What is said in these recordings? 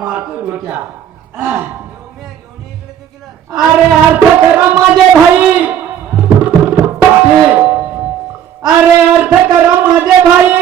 मारतोय डोक्या अरे अर्थ करा माझे भाई. अरे अर्थ करा माझे भाई.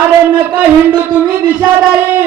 अरे नका हिंदू तुम्ही दिशादाई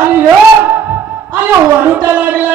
आणि आणि वरुटा लागला.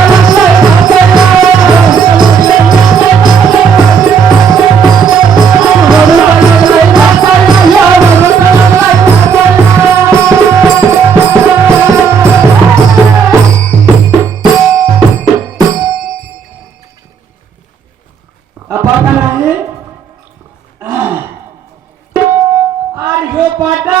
आर्यो पाटा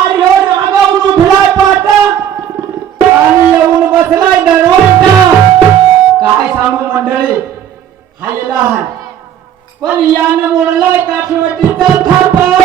आर्यो हो, रागावून उठलाय पाटा. आणि येऊन बसलाय दरवाजा. काय सांगू मंडळी? हाय लहान. पण यानं मोडलाय काठवटीचा थापा.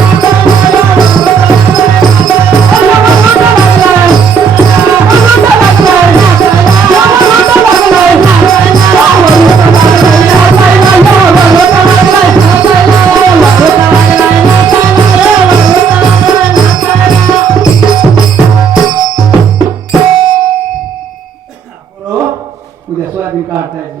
उद्या सोयाबीन काढता येईल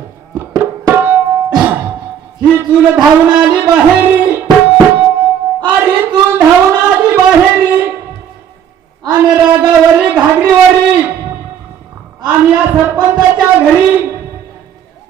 ही चूल धावून आली बाहेरी. अरे चूल धावून आली बाहेरी. आणि रागावरी घागरीवरी. आणि या सरपंचाच्या घरी.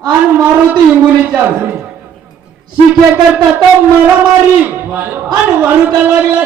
आणि मारुती हिंगोलीच्या घरी. शिके करता तो मारामारी. आणि वरुटा लागला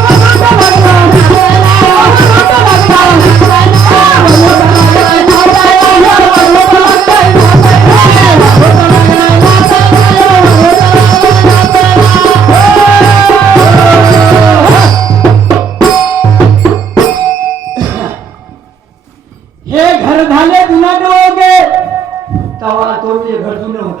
तवा घर जुनं होत.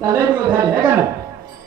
त्याला दिवस झाले हे का ना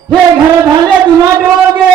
हे घर झाले जुना डोगे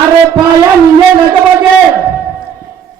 अरे पाया निघे नगबगे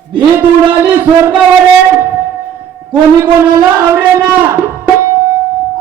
भीत उडाली स्वर्गावरे. कोणी कोणाला आवरे ना.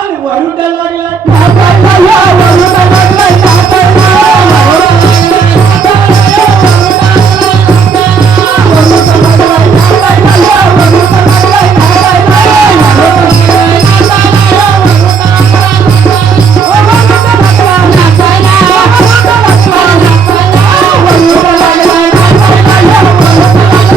आणि वरुटा लागला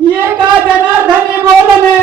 एका जनार्दनी बोलणे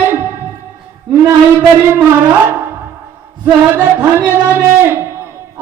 नाहीतरी महाराज सहज ठाणे जाणे.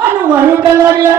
आणि वरुटा लागला